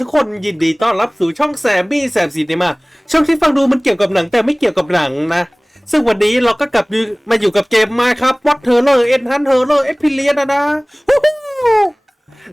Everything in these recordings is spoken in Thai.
ทุกคนยินดีต้อนรับสู่ช่องแซมบี้แซมซีนีมาช่องที่ฟังดูมันเกี่ยวกับหนังแต่ไม่เกี่ยวกับหนังนะ ซึ่งวันนี้เราก็กลับมาอยู่กับเกมมาครับวัตเทอร์เลอร์เอ็นฮันเทอร์เลอร์เอพิเลียนะนะ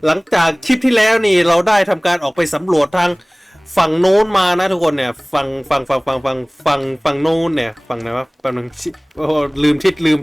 หลังจากคลิปที่แล้วนี่เราได้ทำการออกไปสำรวจทาง ฝั่งโน้นมานะทุกคนเนี่ยฝั่งฝั่งฝั่งฝั่งฝั่งฝั่งฝั่งโน้นเนี่ยฝั่งไหนวะแป๊บนึงชิโอ้ลืมทิศลืม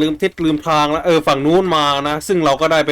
ลืมทิศลืมทางแล้วเออฝั่งนู้นมานะ ซึ่งเราก็ได้ไป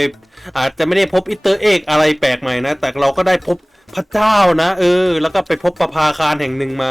อาจจะไม่ได้พบอิตเตอร์เอกอะไรแปลกใหม่นะ แต่เราก็ได้พบพระเจ้านะ เออ แล้วก็ไปพบประภาคารแห่งหนึ่งมา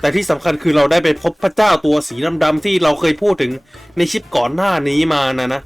แต่ที่สำคัญคือเราได้ไปพบพระเจ้าตัวสีดำๆที่เราเคยพูดถึงในชิปก่อนหน้านี้มานะนะ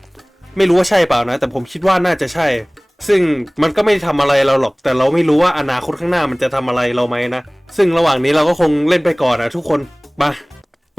ไม่รู้ว่าใช่เปล่านะ แต่ผมคิดว่าน่าจะใช่ ซึ่งมันก็ไม่ได้ทำอะไรเราหรอก แต่เราไม่รู้ว่าอนาคตข้างหน้ามันจะทำอะไรเราไหมนะ ซึ่งระหว่างนี้เราก็คงเล่นไปก่อนนะทุกคน มา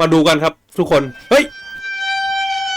มาดูกันครับ ทุกคน เฮ้ย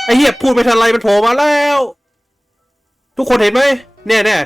ไอเหี้ยพูดไม่ทันไรมันโผล่มาแล้ว ทุกคนเห็นไหมเนี่ยเนี่ย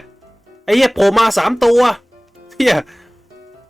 ไอเหี้ยโผล่มาสามตัวเหี้ย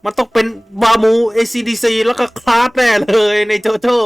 มันต้องเป็นบามู ACDC แล้วก็คลาสแน่เลยในโจโจ้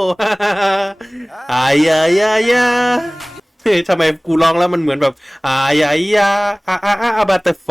อายายายาเฮ้ย ทำไมกูร้องแล้วมันเหมือนแบบอายายาอาอาอาบัตเตอร์ไฟ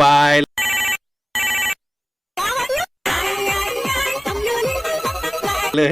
เลย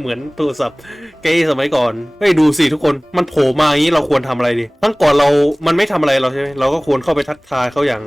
เหมือนโทรศัพท์เกย์สมัยก่อนเฮ้ยดูสิทุกคนมันโผล่มาอย่างนี้เราควรทำอะไรดีตั้งก่อนเรามันไม่ทำอะไรเราใช่ไหมเราก็ควรเข้าไปทักทายเขาอย่าง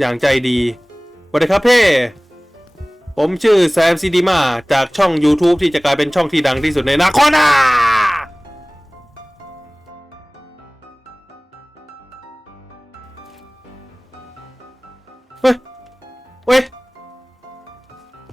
อย่างใจดีสวัสดีครับเพ่ผมชื่อแซมซีดีมาจากช่อง YouTube ที่จะกลายเป็นช่องที่ดังที่สุดในนาคอนา เฮ้ย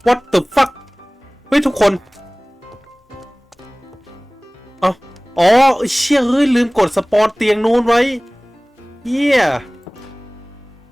what the fuck เฮ้ย ทุกคนเอาอ๋อเชี่ยเฮ้ย ลืมกดสปอนเตียงนู้นไว้เยี่ย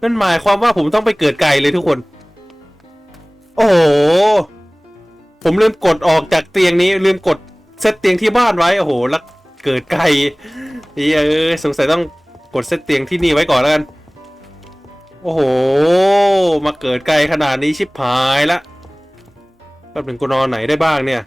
นั่นหมายความว่าผมต้องไปเกิดไก่เลยทุกคน โอ้โห ผมลืมกดออกจากเตียงนี้ ลืมกดเซตเตียงที่บ้านไว้ โอ้โห แล้วเกิดไก่เฮ้ยเอ้ยสงสัยต้องกดเซตเตียงที่นี่ไว้ก่อนแล้วกัน โอ้โห มาเกิดไกลขนาดนี้ชิบหายละแป๊บหนึ่งกูนอนไหนได้บ้างเนี่ย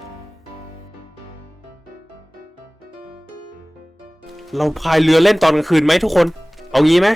เราพายเรือเล่นตอนกลางคืนไหมทุกคน เอางี้ไหม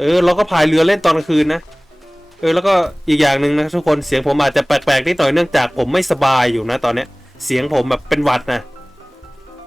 เออ เราก็พายเรือเล่นตอนกลางคืนนะ เออ แล้วก็อีกอย่างหนึ่งนะทุกคนเสียงผมอาจจะแปลกๆนิดหน่อยเนื่องจากผมไม่สบายอยู่นะตอนเนี้ย เสียงผมแบบเป็นหวัดนะ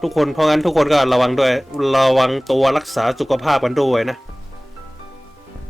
ทุกคนเพราะงั้นทุกคนก็ระวังด้วยระวังตัวรักษาสุขภาพกันด้วยนะ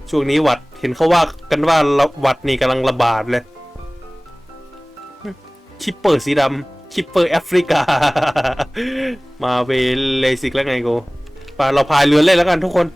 ช่วงนี้หวัดเห็นเขาว่ากันว่าหวัดนี่กำลังระบาดเลยคิปเปอร์สีดำคิปเปอร์แอฟริกา มาเวเลสิกแล้วไงกูไปเราพายเรือเล่นแล้วกันทุกคน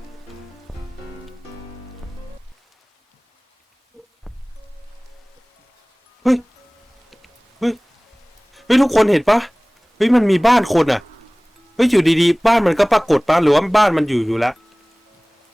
เฮ้ย เฮ้ย เฮ้ย ทุกคนเห็นปะเฮ้ย มันมีบ้านคนอะ เฮ้ย อยู่ดีๆ บ้านมันก็ปรากฏปะหรือว่าบ้านมันอยู่อยู่แล้ว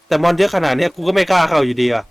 แต่มอนเยอะขนาดเนี้ยกูก็ไม่กล้าเข้าอยู่ดีอะ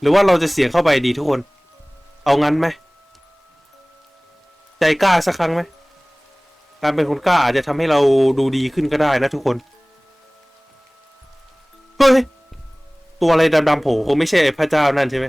หรือว่าเราจะเสี่ยงเข้าไปดีทุกคน เอางั้นไหม ใจกล้าสักครั้งไหม การเป็นคนกล้าอาจจะทำให้เราดูดีขึ้นก็ได้นะทุกคน เฮ้ย ตัวอะไรดำๆโผล่คงไม่ใช่ไอ้พระเจ้านั่นใช่ไหม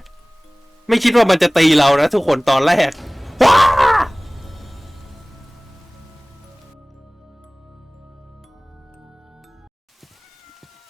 ไม่คิดว่ามันจะตีเรานะทุกคนตอนแรกว้า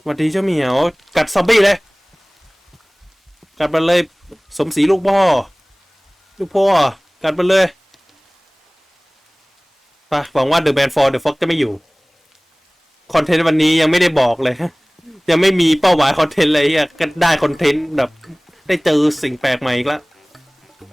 สวัสดีเจ้าเหมียว กัดซอมบี้เลย กัดมันเลย สมศรีลูกพ่อ ลูกพ่อ กัดมันเลยปะหวังว่า The Band for the Fox จะไม่อยู่ คอนเทนต์วันนี้ยังไม่ได้บอกเลย ยังไม่มีเป้าหมายคอนเทนต์เลยอะก็ได้คอนเทนต์แบบ ได้เจอสิ่งแปลกใหม่อีกล้ว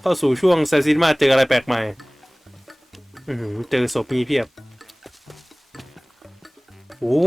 เข้าสู่ช่วงเซซินมาเจออะไรแปลกใหม่อืออเจอศพมีเพียบ โอ้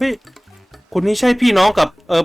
เฮ้ยคนนี้ใช่พี่น้องกับ เออ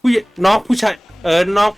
ผู้ใหญ่น้องผู้ชาย เออน้อง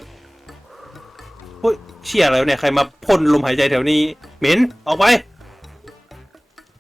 เฮ้ยเชี่ยอะไรเนี่ยใครมาพ่นลมหายใจแถวนี้เหม็นออกไป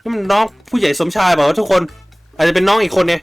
นี่มันน้องผู้ใหญ่สมชายเปล่าวะทุกคน อาจจะเป็นน้องอีกคนเนี่ย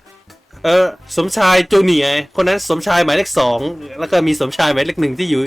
เออสมชายจูเนียคนนั้นสมชายหมายเลขสองแล้วก็มีสมชายหมายเลขหนึ่งที่อยู่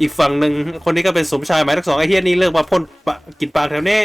อีกฝั่งหนึ่งคนนี้ก็เป็นสมชายหมายเลขสองไอ้เฮียนี่เลิกมาพ่นปะกินปากแถวนี้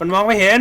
มันมองไม่เห็น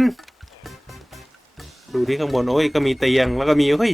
ดูที่ข้างบนโอ้ยก็มีเตียงแล้วก็มีเฮ้ย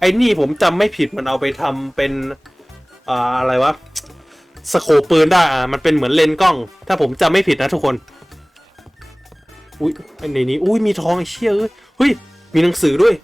ไอ้นี่ผมจำไม่ผิดมันเอาไปทำเป็นอ่าอะไรวะสโคปปืนได้อะมันเป็นเหมือนเลนกล้อง ถ้าผมจำไม่ผิดนะทุกคนอุ้ยไอ้ในนี้อุ้ยมีทองไอ้เชี่ยเอ้ยเฮ้ยมีหนังสือด้วย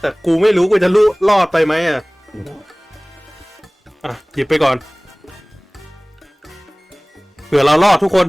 แต่กูไม่รู้กูจะรู้รอดไปไหมอะอะหยิบไปก่อนเผื่อเรารอดทุกคน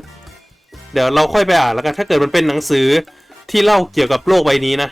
เดี๋ยวเราค่อยไปอ่านแล้วกันถ้าเกิดมันเป็นหนังสือที่เล่าเกี่ยวกับโลกใบนี้นะ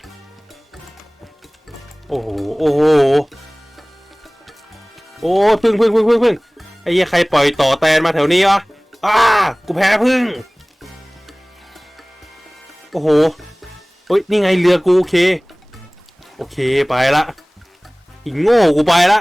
โอ้โห โอ้โห โอ้พึ่งพึ่งพึ่งพึ่งพึ่งไอ้เหี้ยใครปล่อยต่อแตนมาแถวนี้วะอ้ากูแพ้พึ่ง โอ้โหเฮ้ย นี่ไงเรือกูโอเค โอเคไปละอีกโง่กูไปละ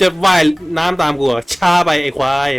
จะว่ายน้ำตามกูช้าไปไอ้ควาย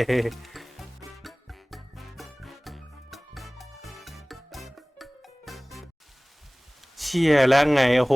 ชี่ยแล้วไงโอ้โห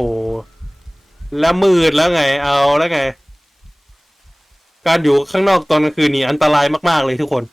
แล้วมืดแล้วไง เอาแล้วไง การอยู่ข้างนอกตอนกลางคืนนี่อันตรายมากๆเลยทุกคน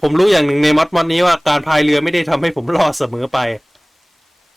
ผมรู้อย่างหนึ่งในมอดมอดนี้ว่าการพายเรือไม่ได้ทำให้ผมรอดเสมอไป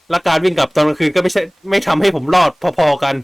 และการวิ่งกลับตอนกลางคืนก็ไม่ใช่ ไม่ทำให้ผมรอดพอๆกัน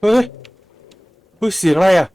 เฮ้ยเฮ้ยเสียงอะไรอะ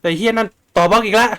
แต่เฮียนั่นต่อบล็อกอีกแล้ว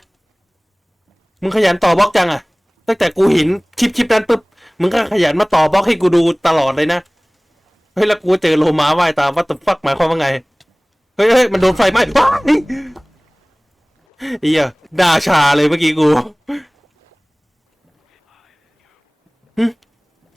มึงขยันต่อบล็อกจังอะตั้งแต่กูเห็นคลิปคลิปนั้นปุ๊บมึงก็ขยันมาต่อบล็อกให้กูดูตลอดเลยนะเฮ้ยแล้วกูเจอโลมาว่ายตามว่าต h ฟักหมายความว่าไงเฮ้ยเฮ้ยมันโดนไฟไหม้ว้ายเฮียด่าชาเลยเมื่อกี้กูหึ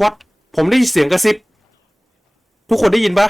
วัดผมได้ยินเสียงกระซิบ ทุกคนได้ยินปะ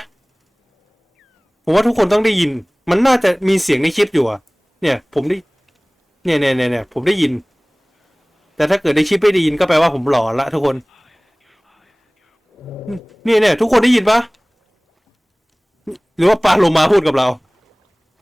ผมว่าทุกคนต้องได้ยิน มันน่าจะมีเสียงในคลิปอยู่อะเนี่ย ผมได้ เนเนี่ยเนี่ยเนี่ยผมได้ยิน แต่ถ้าเกิดในคลิปไม่ได้ยินก็แปลว่าผมหลอนละทุกคนเนี่ยเนี่ยทุกคนได้ยินปะหรือว่าปลาโลมาพูดกับเรา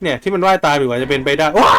เนี่ย ที่มันว่ายตามอยู่อาจจะเป็นไปได้ว้า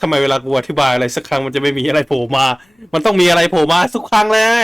ทำไมเวลากูอธิบายอะไรสักครั้งมันจะไม่มีอะไรโผล่มา มันต้องมีอะไรโผล่มาสักครั้งเลย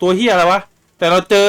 ตัวเฮียอะไรวะ แต่เราเจอ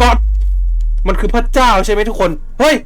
กอดมันคือพระเจ้าใช่ไหมทุกคน เฮ้ย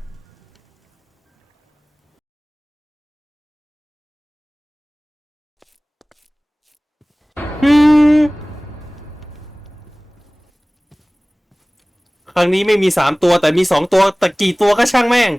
ครั้งนี้ไม่มีสามตัวแต่มีสองตัวแต่กี่ตัวก็ช่างแม่ง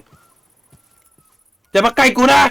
อย่ามาใกล้กูนะ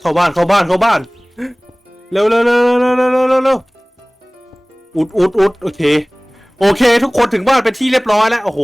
เข้าบ้านเข้าบ้านเข้าบ้านเร็วเร็วเร็วเร็วเร็วเร็วเร็วอุดอุดอุดโอเค โอเค ทุกคนถึงบ้านเป็นที่เรียบร้อยแล้วโอ้โห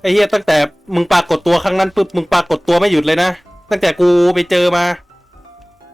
ไอ้เหี้ยตั้งแต่มึงปรากฏตัวครั้งนั้นปุ๊บมึงปรากฏตัวไม่หยุดเลยนะ ตั้งแต่กูไปเจอมา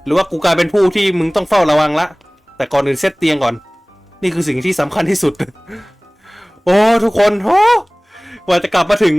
หรือว่ากูกลายเป็นผู้ที่มึงต้องเฝ้าระวังละ แต่ก่อนอื่นเซตเตียงก่อน นี่คือสิ่งที่สำคัญที่สุด โอ้ทุกคนโอ้กว่าจะกลับมาถึง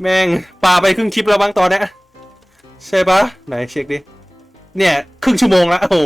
แม่งปาไปครึ่งคลิปแล้วบ้างตอนเนี้ยใช่ปะไหนเช็คดิ เนี่ยครึ่งชั่วโมงละโอ้โห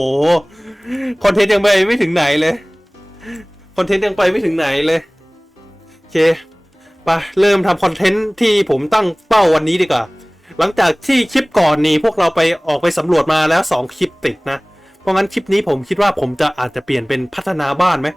คอนเทนต์ยังไปไม่ถึงไหนเลยคอนเทนต์ยังไปไม่ถึงไหนเลยโอเคไปเริ่มทำคอนเทนต์ที่ผมตั้งเป้าวันนี้ดีกว่า หลังจากที่คลิปก่อนนี้พวกเราไปออกไปสำรวจมาแล้วสองคลิปติดนะ เพราะงั้นคลิปนี้ผมคิดว่าผมจะอาจจะเปลี่ยนเป็นพัฒนาบ้านไหม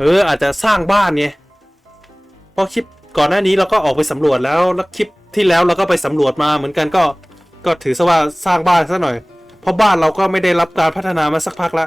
เอออาจจะสร้างบ้านไงเพราะคลิปก่อนหน้านี้เราก็ออกไปสำรวจแล้วแล้วคลิปที่แล้วเราก็ไปสำรวจมาเหมือนกันก็ก็ถือซะว่าสร้างบ้านซะหน่อย เพราะบ้านเราก็ไม่ได้รับการพัฒนามาสักพักละ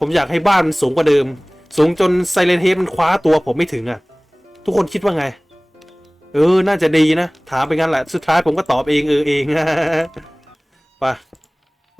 ผมอยากให้บ้านมันสูงกว่าเดิม สูงจนไซเลนเฮดมันคว้าตัวผมไม่ถึงอะ ทุกคนคิดว่าไง เออ น่าจะดีนะ ถามไปงั้นแหละ สุดท้ายผมก็ตอบเองเออเองไป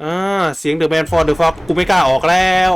อ่าเสียง The Man for the Fox กูไม่กล้าออกแล้ว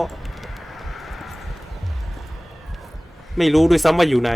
ไม่รู้ด้วยซ้ำว่าอยู่ไหน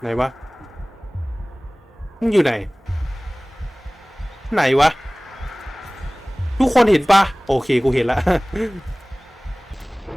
ไหนวะมึงอยู่ไหน ไหนวะ ทุกคนเห็นปะโอเค กูเห็นละ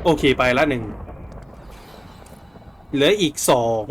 โอเคไปละหนึ่งเหลืออีกสอง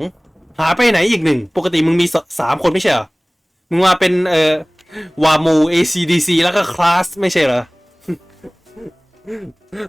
หาไปไหนอีกหนึ่ง ปกติมึงมีสามคนไม่ใช่เหรอ มึงมาเป็นเอ่อวามู ACDC แล้วก็คลาสไม่ใช่เหรอ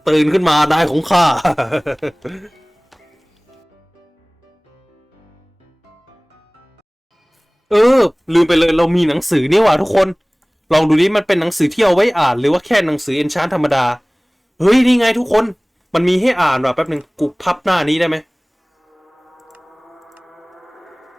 ตื่นขึ้นมาได้ของข้าเออ ลืมไปเลยเรามีหนังสือนี่หว่าทุกคน ลองดูนี่มันเป็นหนังสือที่เอาไว้อ่าน หรือว่าแค่หนังสือเอนชานธรรมดา เฮ้ย นี่ไงทุกคน มันมีให้อ่านว่ะแป๊บหนึ่งกูพับหน้านี้ได้ไหม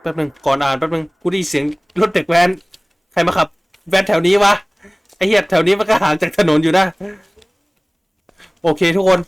แป๊บหนึ่งก่อนอ่านแป๊บหนึ่งกูได้ยินเสียงรถเด็กแวนใครมาขับ แวนแถวนี้วะไอเหี้ยแถวนี้มันก็ห่างจากถนนอยู่นะ โอเคทุกคน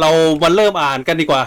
เรามาเริ่มอ่านกันดีกว่า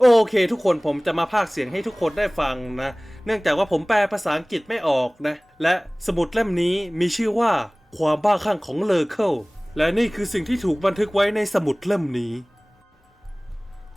โอเค ทุกคนผมจะมาพากเสียงให้ทุกคนได้ฟังนะ เนื่องจากว่าผมแปลภาษาอังกฤษไม่ออกนะ และสมุดเล่มนี้มีชื่อว่าความบ้าคลั่งของเลอเคิลและนี่คือสิ่งที่ถูกบันทึกไว้ในสมุดเล่มนี้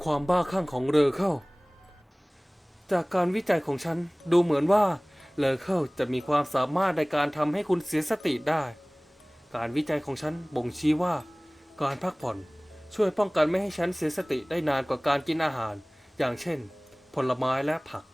ความบ้าคลั่งของเลอเคิล จากการวิจัยของฉันดูเหมือนว่าเลอเคิลจะมีความสามารถในการทำให้คุณเสียสติได้ การวิจัยของฉันบ่งชี้ว่า การพักผ่อนช่วยป้องกันไม่ให้ฉันเสียสติได้นานกว่าการกินอาหาร อย่างเช่น ผลไม้และผัก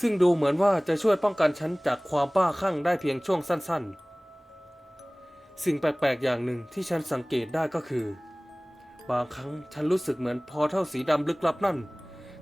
ซึ่งดูเหมือนว่าจะช่วยป้องกันฉันจากความบ้าคลั่งได้เพียงช่วงสั้น ๆ สิ่งแปลก ๆ อย่างหนึ่งที่ฉันสังเกตได้ก็คือ บางครั้งฉันรู้สึกเหมือนพอเท่าสีดำลึกลับนั่น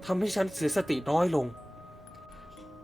ทำให้ฉันเสียสติน้อยลง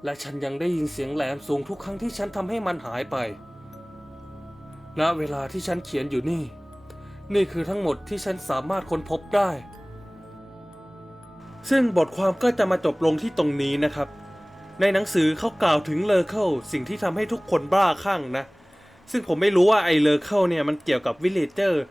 และฉันยังได้ยินเสียงแหลมสูงทุกครั้งที่ฉันทำให้มันหายไป ณ เวลาที่ฉันเขียนอยู่นี่ นี่คือทั้งหมดที่ฉันสามารถค้นพบได้ ซึ่งบทความก็จะมาจบลงที่ตรงนี้นะครับ ในหนังสือเขากล่าวถึงเลอเคิลสิ่งที่ทำให้ทุกคนบ้าคลั่งนะซึ่งผมไม่รู้ว่าไอเลอเคิลเนี่ย มันเกี่ยวกับวิลเลเจอร์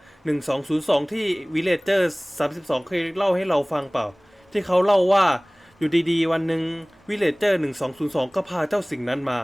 1202 ที่วิลเลเจอร์ 32 เคยเล่าให้เราฟังเปล่า ที่เขาเล่าว่าอยู่ดีๆ วันหนึ่งวิเลเจอร์ 1202 ก็พาเจ้าสิ่งนั้นมา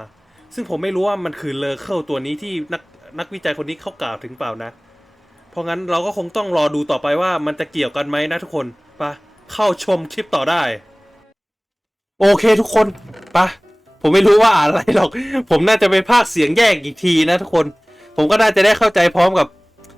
ซึ่งผมไม่รู้ว่ามันคือเลอเคิลตัวนี้ที่นักนักวิจัยคนนี้เขากล่าวถึงเปล่านะ เพราะงั้นเราก็คงต้องรอดูต่อไปว่ามันจะเกี่ยวกันไหมนะทุกคนปะเข้าชมคลิปต่อได้ โอเคทุกคนปะผมไม่รู้ว่าอะไรหรอก ผมน่าจะไปพากย์เสียงแยกอีกทีนะทุกคน ผมก็น่าจะได้เข้าใจพร้อมกับ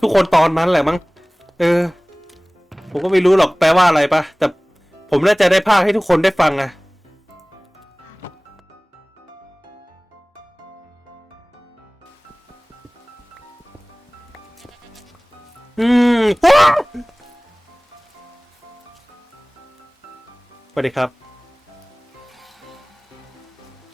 ทุกคนตอนนั้นแหละมั้ง เออ ผมก็ไม่รู้หรอกแปลว่าอะไรปะแต่ ผมน่าจะได้พากย์ให้ทุกคนได้ฟังอะอืมสวัสดีครับ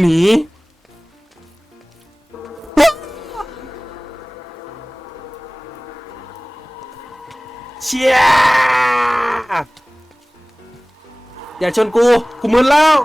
หนี เชียอย่าชนกู กูมึนแล้ว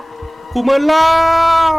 กูมึนแล้ว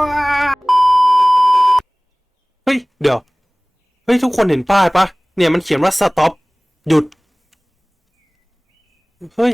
เฮ้ย เดี๋ยว เฮ้ย ทุกคนเห็นป้ายปะ เนี่ยมันเขียนว่า stop หยุด เฮ้ย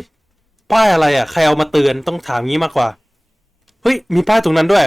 ป้ายอะไรอะ ใครเอามาเตือนต้องถามงี้มากกว่า เฮ้ย มีป้ายตรงนั้นด้วย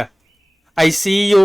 I see you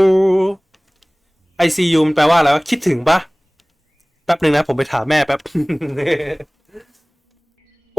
I see you มันแปลว่าอะไรวะ คิดถึงปะแป๊บหนึ่งนะ ผมไปถามแม่แป๊บ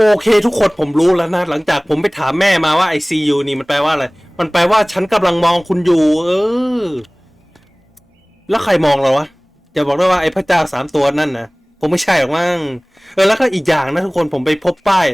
โอเคทุกคนผมรู้แล้วนะ หลังจากผมไปถามแม่มาว่า I see you นี่มันแปลว่าอะไร มันแปลว่าฉันกำลังมองคุณอยู่ เออ แล้วใครมองเราวะจะบอกได้ว่าไอ้พระเจ้าสามตัวนั่นนะผมไม่ใช่หรอกมั้งเออแล้วก็อีกอย่างนะทุกคนผมไปพบป้าย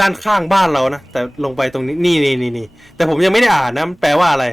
ด้านข้างบ้านเรานะแต่ลงไปตรงนี้นี่นี่นี่นี่แต่ผมยังไม่ได้อ่านนะมันแปลว่าอะไร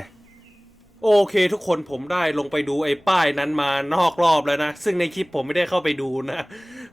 โอเคทุกคนผมได้ลงไปดูไอ้ป้ายนั้นมานอกรอบแล้วนะ ซึ่งในคลิปผมไม่ได้เข้าไปดูนะ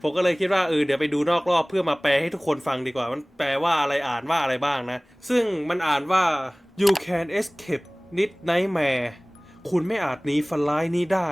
ผมก็เลยคิดว่าเออเดี๋ยวไปดูนอกรอบเพื่อมาแปลให้ทุกคนฟังดีกว่า มันแปลว่าอะไรอ่านว่าอะไรบ้างนะ ซึ่งมันอ่านว่า you can escape need nightmare คุณไม่อาจหนีฝันร้ายนี้ได้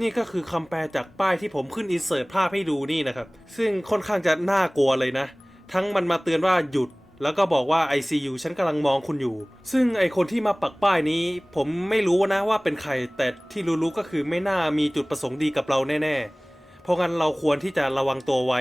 นี่ก็คือคำแปลจากป้ายที่ผมขึ้นอินเสิร์ตภาพให้ดูนี่นะครับ ซึ่งค่อนข้างจะน่ากลัวเลยนะ ทั้งมันมาเตือนว่าหยุด แล้วก็บอกว่า ICU ฉันกำลังมองคุณอยู่ ซึ่งไอคนที่มาปักป้ายนี้ ผมไม่รู้นะว่าเป็นใคร แต่ที่รู้ๆก็คือไม่น่ามีจุดประสงค์ดีกับเราแน่ๆ เพราะงั้นเราควรที่จะระวังตัวไว้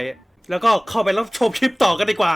แล้วก็เข้าไปรับชมคลิปต่อกันดีกว่า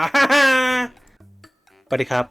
สวัสดีครับ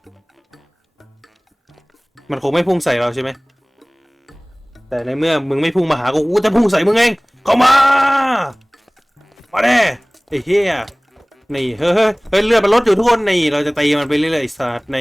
มันคงไม่พุ่งใส่เราใช่ไหม แต่ในเมื่อมึงไม่พุ่งมาหากูกูจะพุ่งใส่มึงเอง เข้ามา มาแน่ไอ้เหี้ย นี่เฮ้ยเฮ้ยเลือดมันลดอยู่ทุกคนนี่เราจะตีมันไปเรื่อยๆไอ้สัตว์ใน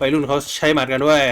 วัยรุ่นเขาใช้หมัดกันด้วย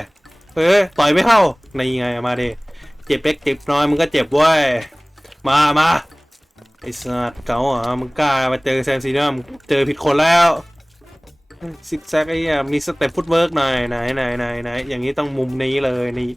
เฮ้ยต่อยไม่เข้านี่ไงมาดิเจ็บเล็กเจ็บน้อยมึงก็เจ็บเว้ยมามาไอ้สัตว์เก๋าอะมึงกล้ามาเจอแซมซีนัมเจอผิดคนแล้วซิกแซกไอ้เหี้ยมีสเต็ปฟุตเวิร์กหน่อยไหนไหนไหนไหนอย่างนี้ต้องมุมนี้เลยนี่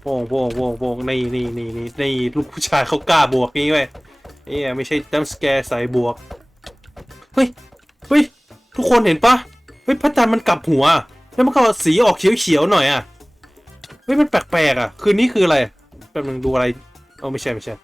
โป่งโป่งโป่งโป่งนี่นี่นี่นี่นี่ลูกผู้ชายเขากล้าบวกนี้เว้ยเอ้ยไม่ใช่จัมสแกร์ใส่บวก เฮ้ย เฮ้ย ทุกคนเห็นปะเฮ้ยพระจันทร์มันกลับหัว แล้วมันก็สีออกเขียวๆหน่อยอะ เฮ้ยมันแปลกๆอะ คืนนี้คืออะไร แป๊บนึงดูอะไร เอาไม่ใช่ไม่ใช่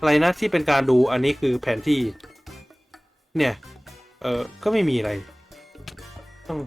อะไรนะที่เป็นการดูอันนี้คือแผนที่ เนี่ย เออก็ไม่มีอะไรต้อง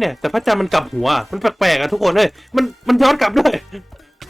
เนี่ยแต่พระจันทร์มันกลับหัว มันแปลกๆอะทุกคนเฮ้ยมันมันย้อนกลับด้วย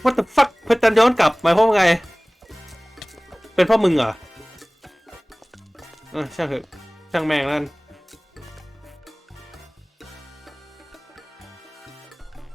What the fuck พระจันทร์ย้อนกลับหมายความว่าไง เป็นพราะมึงเหรอ เออช่างเถอะช่างแม่งนั่น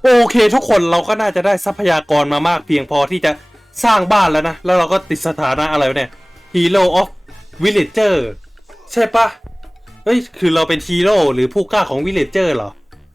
โอเคทุกคนเราก็น่าจะได้ทรัพยากรมามากเพียงพอที่จะสร้างบ้านแล้วนะ แล้วเราก็ติดสถานะอะไรเนี่ย Hero of Villager ใช่ปะเฮ้ย คือเราเป็นฮีโร่หรือผู้กล้าของ Villager เหรอ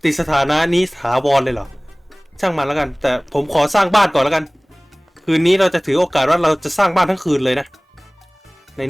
ติดสถานะนี้ถาวรเลยเหรอ ช่างมันแล้วกัน แต่ผมขอสร้างบ้านก่อนแล้วกัน คืนนี้เราจะถือโอกาสว่าเราจะสร้างบ้านทั้งคืนเลยนะ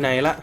ไหนๆละ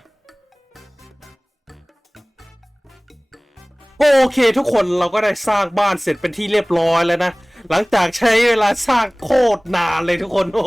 โอเคทุกคนเราก็ได้สร้างบ้านเสร็จเป็นที่เรียบร้อยแล้วนะ หลังจากใช้เวลาสร้างโคตรนานเลยทุกคนโอ้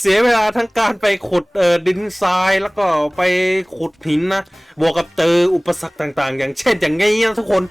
เสียเวลาทั้งการไปขุดเอ่อดินทรายแล้วก็ไปขุดหินนะบวกกับเจออุปสรรคต่างๆ อย่างเช่นอย่างงี้นะทุกคน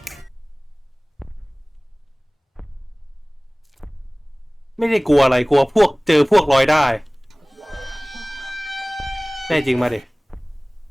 ไม่ได้กลัวอะไรกลัวพวกเจอพวกลอยได้แน่จริงมาดิ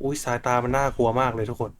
อุ้ยสายตามันน่ากลัวมากเลยทุกคน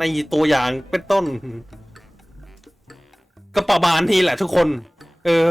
ในตัวอย่างเป็นต้น ก็ประมาณนี้แหละทุกคน เออ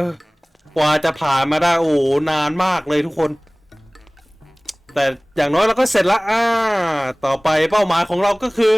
กว่าจะผ่านมาได้โอ้นานมากเลยทุกคน แต่อย่างน้อยเราก็เสร็จละอ่า ต่อไปเป้าหมายของเราก็คือ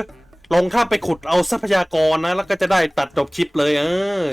ลงถ้ำไปขุดเอาทรัพยากรนะ แล้วก็จะได้ตัดจบคลิปเลยเออ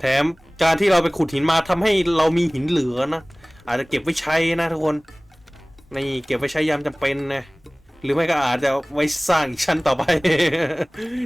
แถมการที่เราไปขุดหินมาทำให้เรามีหินเหลือนะอาจจะเก็บไว้ใช้นะทุกคน นี่เก็บไว้ใช้ยามจำเป็นนะ หรือไม่ก็อาจจะไว้สร้างอีกชั้นต่อไป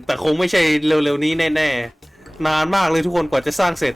แต่คงไม่ใช่เร็วๆนี้แน่ๆ นานมากเลยทุกคนกว่าจะสร้างเสร็จ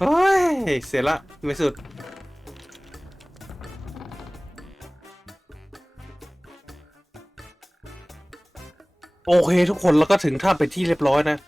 เฮ้ยเสร็จละไม่สุด โอเคทุกคนแล้วก็ถึงถ้ำเป็นที่เรียบร้อยนะ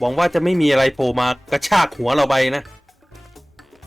หวังว่าจะไม่มีอะไรโผล่มากระชากหัวเราไปนะ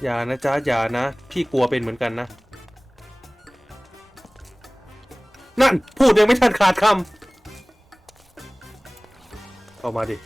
อย่านะจ๊ะอย่านะ พี่กลัวเป็นเหมือนกันนะ นั่น พูดยังไม่ทันขาดคำเอามาดิ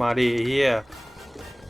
มาดิเฮีย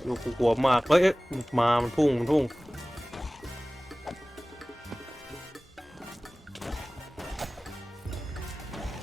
ลูกกูกลัวมากเฮ้ยเอ้ยมา มันพุ่ง มันพุ่ง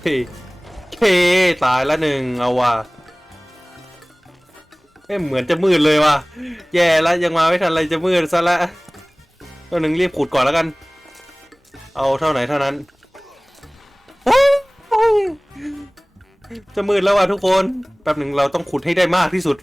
เค เค ตายละหนึ่งเอาว่ะเอ้เหมือนจะมืดเลยว่ะ แย่แล้วยังมาไม่ทันอะไรจะมืดซะละ ตัวหนึ่งรีบขุดก่อนแล้วกัน เอาเท่าไหนเท่านั้นจะมืดแล้วว่ะทุกคน แป๊บหนึ่งเราต้องขุดให้ได้มากที่สุด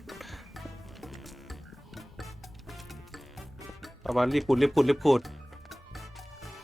ประมาณรีบขุดรีบขุดรีบขุด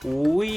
อุ้ย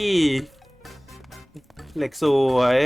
เหล็กสวย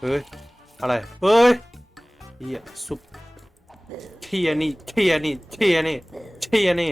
เฮ้ย อะไร เฮ้ยเฮียซุปเทียนี่เทียนี่เทียนี่เทียนี่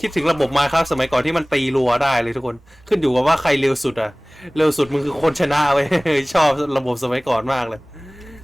คิดถึงระบบมาครับสมัยก่อนที่มันตีรัวได้เลยทุกคนขึ้นอยู่กับว่าใครเร็วสุดอะเร็วสุดมึงคือคนชนะเว้ยชอบระบบสมัยก่อนมากเลย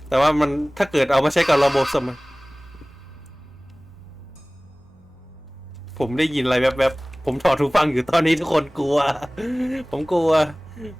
แต่ว่ามันถ้าเกิดเอามาใช้กับระบบสมัยผมได้ยินอะไรแวบๆผมถอดหูฟังอยู่ตอนนี้ทุกคนกลัว ผมกลัว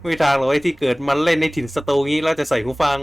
ไม่ทางหรอกไอ้ที่เกิดมันเล่นในถิ่นสตูงี้แล้วจะใส่หูฟัง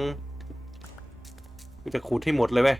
กูจะขูดให้หมดเลยไหม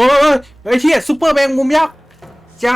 ฮ้ยไอ้เที่ยซูเปอร์แมงมุมยักษ์อย่า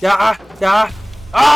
อย่าอย่าอ้า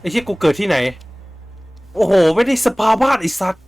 ไอ้เที่ยกูเกิดที่ไหน โอ้โห ไม่ได้สปาบ้านไอ้สัตว์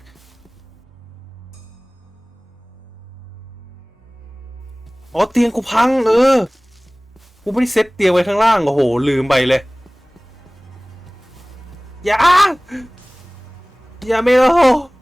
อ๋อเตียงกูพังเออ กูไม่ได้เซ็ตเตียงไว้ข้างล่าง โอ้โห ลืมไปเลย อย่า อย่าเมโลก็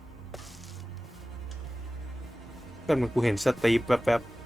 เหมือนกูเห็นสตีฟแป๊บๆ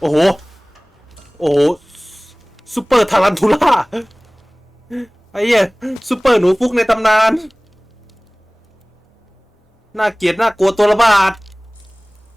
โอ้โห โอ้โหซูเปอร์ทารันทูล่า ไอ้เหี้ยซูเปอร์หนูฟุกในตำนาน น่าเกลียดน่ากลัวตัวระบาด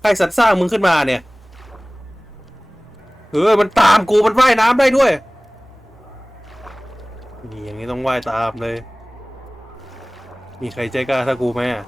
ใครสัตว์สร้างมึงขึ้นมาเนี่ย เออมันตามกูมันว่ายน้ำได้ด้วย นี่อย่างนี้ต้องว่ายตามเลย มีใครใจกล้าถ้ากูไหมอะ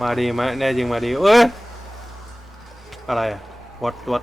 มาดีไหมแน่จริงมาดีเอ้ยอะไรอะวัดวัด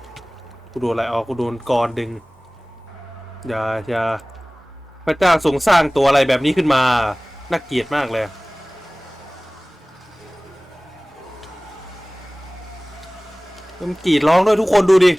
กูโดนอะไรอ๋อกูโดนกรดึงอย่าอย่าพระเจ้าทรงสร้างตัวอะไรแบบนี้ขึ้นมา น่าเกลียดมากเลยมันกรีดร้องด้วยทุกคนดูดิ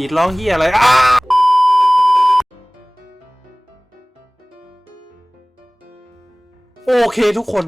รีดร้องเฮียอะไรอ้าโอเคทุกคน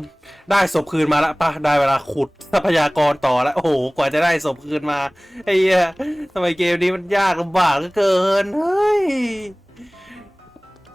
ได้ศพคืนมาแล้วป่ะได้เวลาขุดทรัพยากรต่อแล้ว โอ้โห กว่าจะได้ศพคืนมาไอ้เหี้ยทำไมเกมนี้มันยากลำบากเหลือเกินเฮ้ย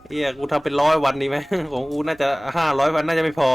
เฮียกูทำเป็นร้อยวันดีไหมของกูน่าจะห้าร้อยวันน่าจะไม่พอ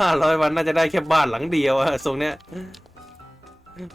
ห้าร้อยวันน่าจะได้แค่บ้านหลังเดียวอะทรงเนี้ย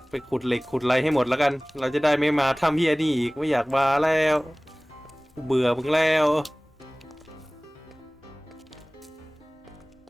ไปขุดเหล็กขุดอะไรให้หมดแล้วกัน เราจะได้ไม่มาทำเฮียนี่อีกไม่อยากมาแล้วเบื่อมึงแล้ว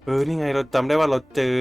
เออนี่ไงเราจำได้ว่าเราเจอ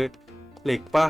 เหล็กปะ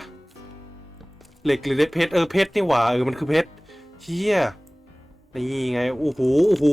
เหล็กหรือเพชรเออเพชรนี่หว่าเออมันคือเพชรเฮียนี่ไงโอ้โหโอ้โห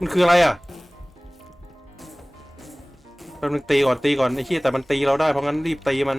มันคืออะไรอะแป๊บนึงตีก่อนตีก่อนไอ้เฮียแต่มันตีเราได้เพราะงั้นรีบตีมัน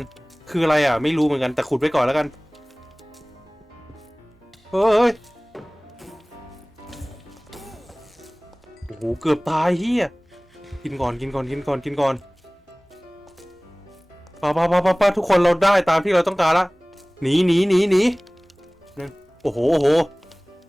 คืออะไรอะ ไม่รู้เหมือนกันแต่ขุดไว้ก่อนแล้วกัน เฮ้ย โอ้โห เกือบตายเฮียกินก่อนกินก่อนกินก่อนกินก่อนป้าป้าป้าปาปาทุกคนเราได้ตามที่เราต้องการละหนีหนีหนีหนีนั่นโอ้โหโอ้โห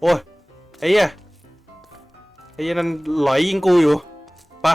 โอ้ยไอ้เหี้ยไอ้เหี้ยนั่นหลอยยิงกูอยู่ปะ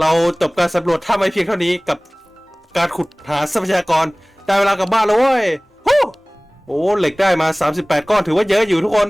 เราจบการสำรวจถ้ำไว้เพียงเท่านี้กับการขุดหาทรัพยากร ได้เวลากลับบ้านแล้วเว้ยฮู้โอ้เหล็กได้มา 38 ก้อนถือว่าเยอะอยู่ทุกคน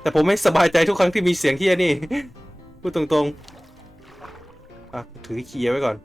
แต่ผมไม่สบายใจทุกครั้งที่มีเสียงเฮียนี่ พูดตรงๆอะถือเขียวไว้ก่อน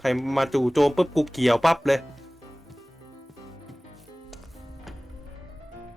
ใครมาจู่โจมปุ๊บกูเกี่ยวปั๊บเลย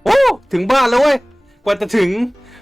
โอ้ถึงบ้านแล้วเว้ยกว่าจะถึง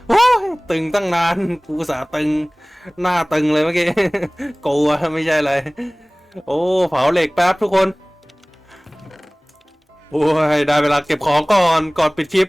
โอ้ยตึงตั้งนานกูสาตึง หน้าตึงเลยเมื่อกี้กลัวไม่ใช่อะไร โอ้เผาเหล็กแป๊บทุกคน โอ้ยได้เวลาเก็บของก่อนก่อนปิดคลิป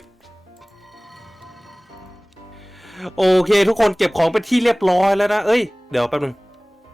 โอเคทุกคนเก็บของเป็นที่เรียบร้อยแล้วนะ เอ้ยเดี๋ยวแป๊บนึง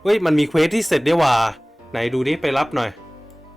เฮ้ยมันมีเควสที่เสร็จได้ว่า ไหนดูดิไปรับหน่อย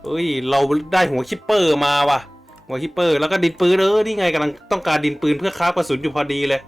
เอ้ยเราได้หัวคิปเปอร์มาว่ะ หัวคิปเปอร์แล้วก็ดินปืนเออนี่ไงกำลังต้องการดินปืนเพื่อครากระสุนอยู่พอดีเลย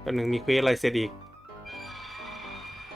แป๊บนึงมีเควสอะไรเสร็จอีก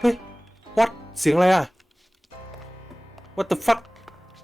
เฮ้ย วัดเสียงอะไรอะ what the fuck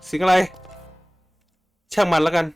เสียงอะไร ช่างมันแล้วกัน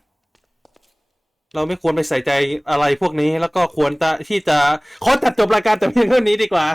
เราไม่ควรไปใส่ใจอะไรพวกนี้แล้วก็ควรจะที่จะขอตัดจบรายการแต่เพียงเท่านี้ดีกว่า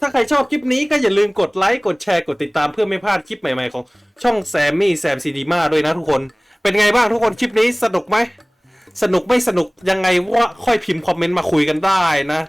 ถ้าใครชอบคลิปนี้ก็อย่าลืมกดไลค์ กดแชร์ กดติดตามเพื่อไม่พลาดคลิปใหม่ๆของช่องแซมมี่แซมซีดีมาด้วยนะทุกคน เป็นไงบ้างทุกคนคลิปนี้สนุกไหม สนุกไม่สนุกยังไงว่าค่อยพิมพ์คอมเมนต์มาคุยกันได้นะ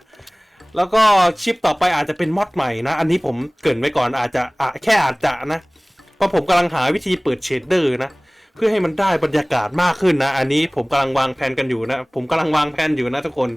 แล้วก็คลิปต่อไปอาจจะเป็นมอดใหม่นะ อันนี้ผมเกรินไว้ก่อนอาจจะอะแค่อาจจะนะเพราะผมกำลังหาวิธีเปิดเชดเดอร์นะ เพื่อให้มันได้บรรยากาศมากขึ้นนะ อันนี้ผมกำลังวางแผนกันอยู่นะ ผมกำลังวางแผนอยู่นะทุกคน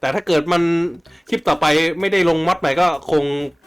แต่ถ้าเกิดมันคลิปต่อไปไม่ได้ลงมอดใหม่ก็คง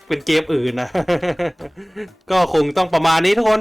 เป็นเกมอื่นนะ ก็คงต้องประมาณนี้ทุกคน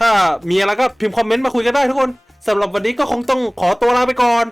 ถ้ามีอะไรก็พิมพ์คอมเมนต์มาคุยกันได้ทุกคนสำหรับวันนี้ก็คงต้องขอตัวลาไปก่อน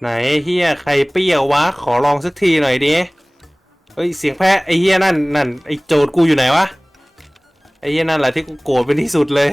ไหนเฮียใครเปรี้ยววะ ขอลองสักทีหน่อยดิเฮ้ยเสียงแพะไอเฮียนั่นนั่นไอโจดกูอยู่ไหนวะไอเฮียนั่นแหละที่กูโกรธเป็นที่สุดเลย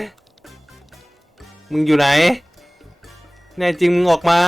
มึงอยู่ไหน แน่จริงมึงออกมา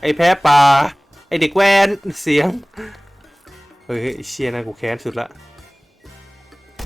ไอแพะป่า ไอเด็กแวนเสียง เฮ้ยเชียนั่นกูแค้นสุดละ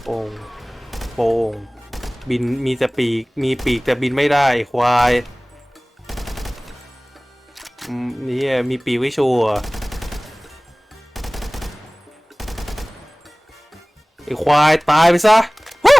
โป่งโป่งบินมีแต่ปีกมีปีกแต่บินไม่ได้ควาย อืมนี่มีปีไว้โชว์อะไอควายตายไปซะฮู้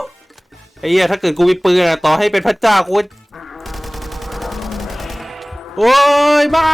ไอ้เหี้ยถ้าเกิดกูมีปืนอะต่อให้เป็นพระเจ้ากูโอ้ยบา